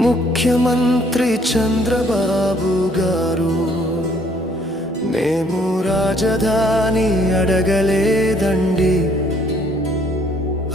ముఖ్యమంత్రి చంద్రబాబు గారు మేము రాజధాని అడగలేదండి.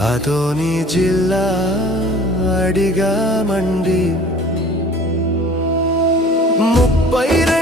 అదోని జిల్లా అడిగామండి. ముప్పై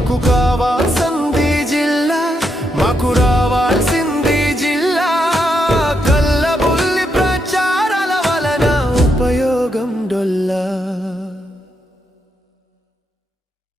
మాకు కావాల్సింది జిల్లా మాకు రావాల్సింది జిల్లా. కల్లబుల్లి ప్రచారాల వలన ఉపయోగం డొల్లా.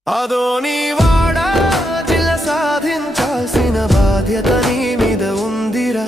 అదో నీ వాడా జిల్లా సాధించాల్సిన బాధ్యత నీ మీద ఉందిరా.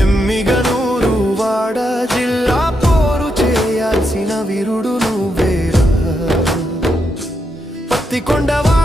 ఎమ్మిగనూరు వాడ జిల్లా పోరు చేయాల్సిన వీరుడు నువ్వేరా. పత్తికొండవాడ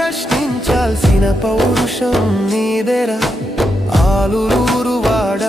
ప్రశ్నించాల్సిన పౌరుషం నీదెరా? ఆలురూరు వాడ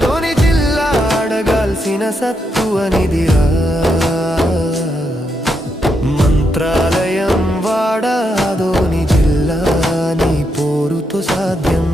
ధోని జిల్లా అడగాల్సిన సత్తు అనిదిరా? మంత్రాలయం వాడ ధోని జిల్లా నీ పోరుతో సాధ్యం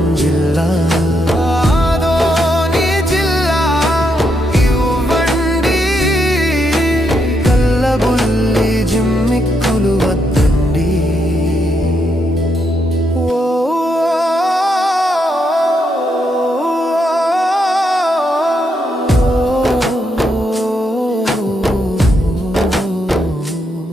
Angela